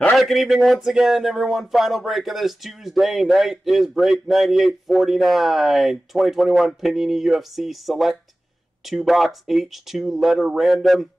All right, good evening once again, everyone. Final break of this Tuesday night is break 9849 2021 Panini UFC Select two box H2 letter random.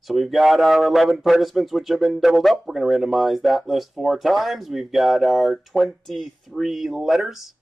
So we've got our 11 participants which have been doubled up. We're going to randomize that list four times. We've got our 23 letters.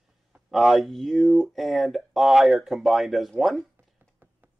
Uh, you and I are combined as one.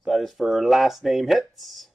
So that is for last name hits.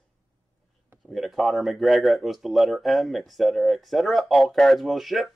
We got a Conor McGregor that goes the letter M, etc., etc. All cards will ship.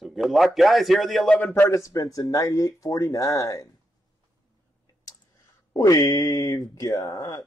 So good luck, guys. Here are the 11 participants in 98.49. We've got.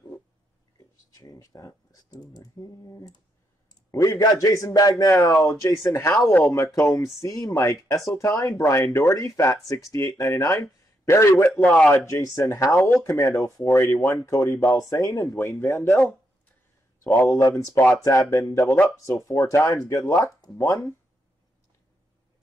Let's change that list over here. We've got Jason Bagnell, Jason Howell, Macomb C, Mike Esseltine, Brian Doherty, Fat 6899, Barry Whitlaw, Jason Howell, Commando 481, Cody Balsane, and Dwayne Vandell. So all 11 spots have been doubled up. So four times, good luck. One,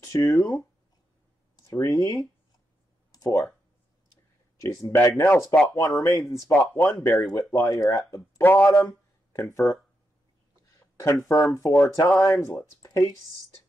two, three, four. Jason Bagnell, spot one remains in spot one. Barry Whitlaw, you're at the bottom. Confirm, confirm four times. Let's paste.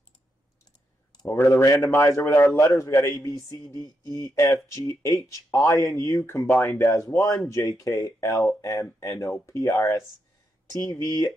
Over to the randomizer with our letters. We got A, B, C, D, E, F, G, H, I, and U combined as one. J, K, L, M, N, O, P, R, S, T, V,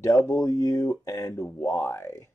W, and Y.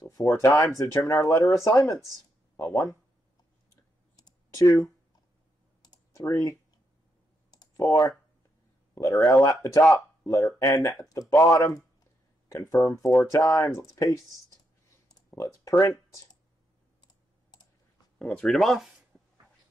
So four times to determine our letter assignments. Well, one, two, three, four. Letter L at the top, letter N at the bottom. Confirm four times. Let's paste. Let's print. And let's read them off.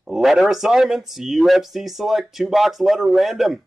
Letter assignments, UFC Select, two box letter random.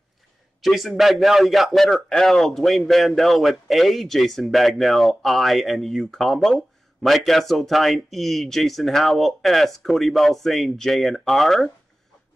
Jason Bagnell, you got letter L. Dwayne Vandell with A. Jason Bagnell, I and U combo. Mike Esseltine, E. Jason Howell, S. Cody Balsane, J and R.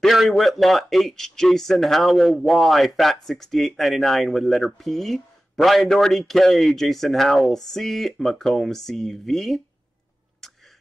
Barry Whitlaw, H. Jason Howell, Y. Fat 6899 with letter P. Brian Doherty, K. Jason Howell, C. Macomb, C. V.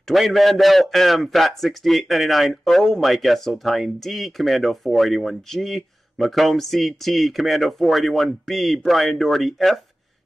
Dwayne Vandell, M. Fat 6899 O. Mike Esseltine, D. Commando 481G. Macomb CT, Commando 481B, Brian Doherty F,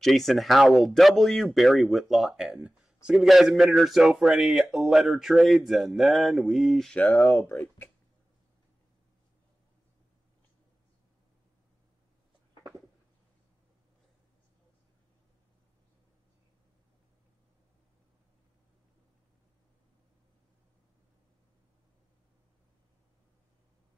Jason Howell W, Barry Whitlaw N. So give you guys a minute or so for any letter trades, and then we shall break.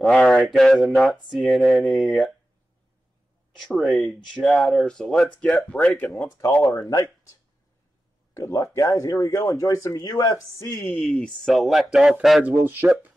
All right, guys, I'm not seeing any trade chatter, so let's get breaking. Let's call her a night. Good luck, guys. Here we go. Enjoy some UFC. Select all cards will ship.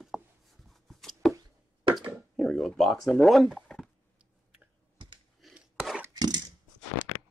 Here we go with box number one.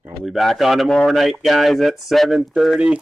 We'll be back on tomorrow night, guys, at 7.30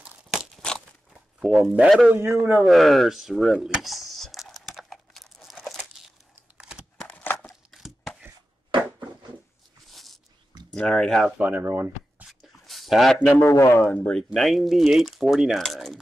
for Metal Universe release. All right, have fun, everyone. Pack number one, break 9849.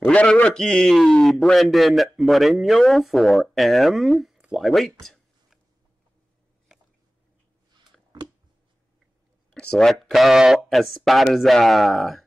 We got a rookie, Brandon Moreno for M, flyweight. Select Carla Esparza.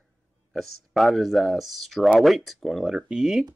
Esparza, strawweight, going to letter E.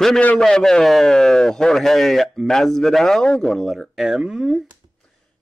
Premier level, Jorge Masvidal, going to letter M.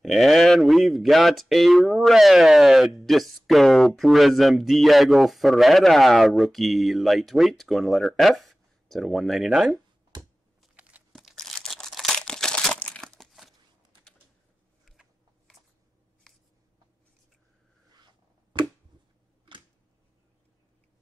And we've got a red disco prism Diego Ferreira rookie lightweight going to letter F instead of 199.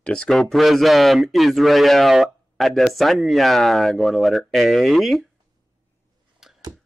Disco Prism Israel Adesanya going to letter A.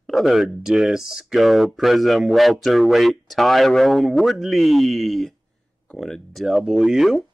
Another Disco Prism welterweight Tyron Woodley going to W.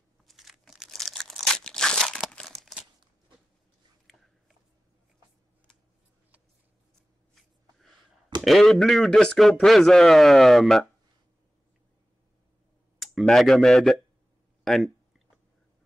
A blue disco prism. Magomed and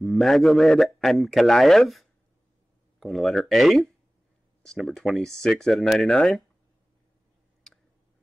Magomed and Ankalaev. Going to letter A. It's number 26 out of 99.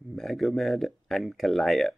Magomed Ankalaev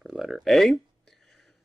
for letter A.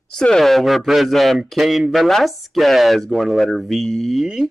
Silver Prism Cain Velasquez going to letter V.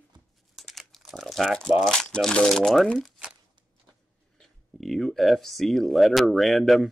Final pack box number one. UFC letter random.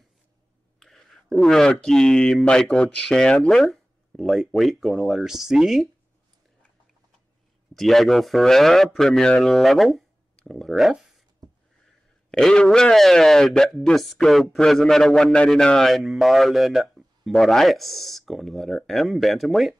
Rookie Michael Chandler. Lightweight going to letter C. Diego Ferreira, premier level. Letter F. A red disco prism at a 199. Marlon Moraes. Going to letter M. Bantamweight.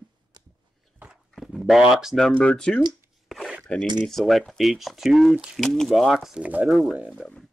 Box number two. Panini Select H2 two box letter random.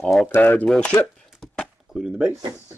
All cards will ship, including the base.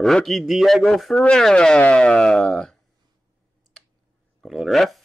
Rookie Diego Ferreira. Going to letter F.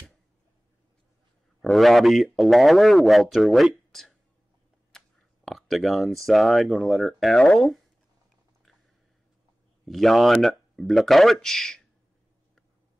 Robbie Lawler, welterweight. Octagon side, going to letter L. Jan Blachowicz,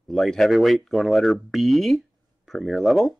light heavyweight, going to letter B, premier level.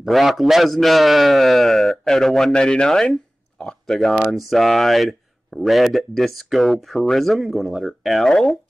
Brock Lesnar, out of 199. Octagon side, red disco prism, going to letter L.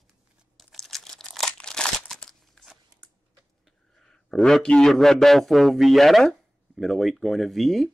Rookie Rodolfo Vieira, middleweight going to V.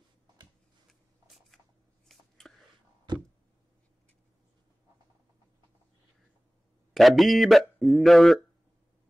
Khabib Nur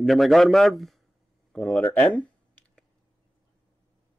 Nurmagomedov, going to letter N.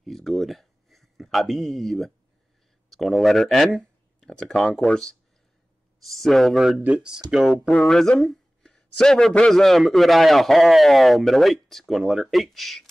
He's good. Habib. It's going to letter N. That's a concourse. Silver Disco Prism. Silver Prism, Uriah Hall, middle middleweight, going to letter H.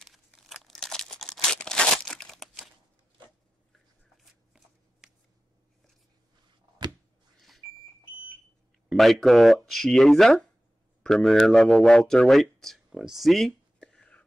Michael Chiesa, Premier level welterweight. Going to C.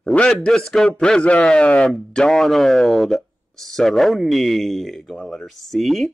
Red Disco Prism. Donald Cerrone. Going to letter C.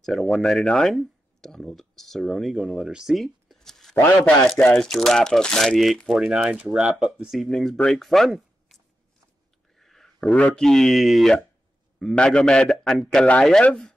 It's at a 199. Donald Cerrone going to letter C. Final pack, guys, to wrap up 98.49 to wrap up this evening's break fun. Rookie Magomed Ankalaev.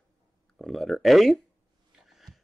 going to Letter A.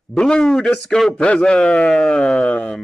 Blue Disco Prism,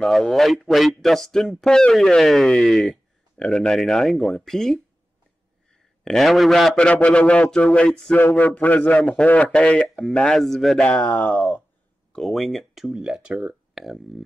a lightweight Dustin Poirier out of 99, going to P. And we wrap it up with a welterweight silver prism, Jorge Masvidal, going to letter M.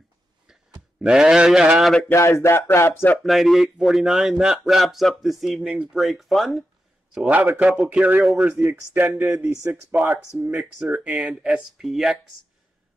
There you have it, guys. That wraps up 98.49. That wraps up this evening's break fun. So we'll have a couple carryovers, the extended, the six-box mixer, and SPX.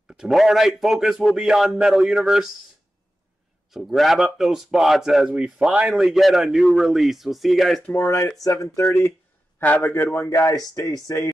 But tomorrow night, focus will be on Metal Universe. So grab up those spots as we finally get a new release. We'll see you guys tomorrow night at 7.30. Have a good one, guys. Stay safe.